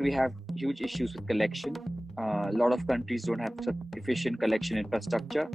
we have huge issues with collection. Uh, a lot of countries don't have sufficient collection infrastructure.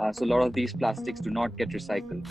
Uh, so a lot of these plastics do not get recycled.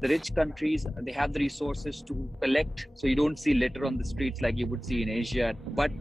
The rich countries they have the resources to collect so you don't see litter on the streets like you would see in asia but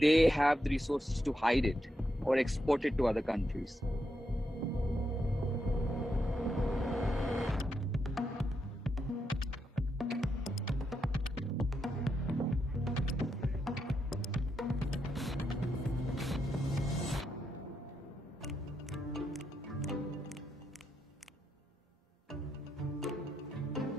they have the resources to hide it or export it to other countries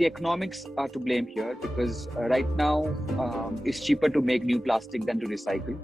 the economics are to blame here because uh, right now um, it's cheaper to make new plastic than to recycle.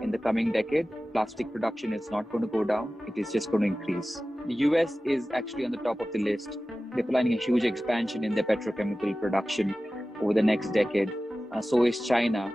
In the coming decade, plastic production is not going to go down, it is just going to increase. The US is actually on the top of the list. They're planning a huge expansion in their petrochemical production over the next decade. Uh, so is China.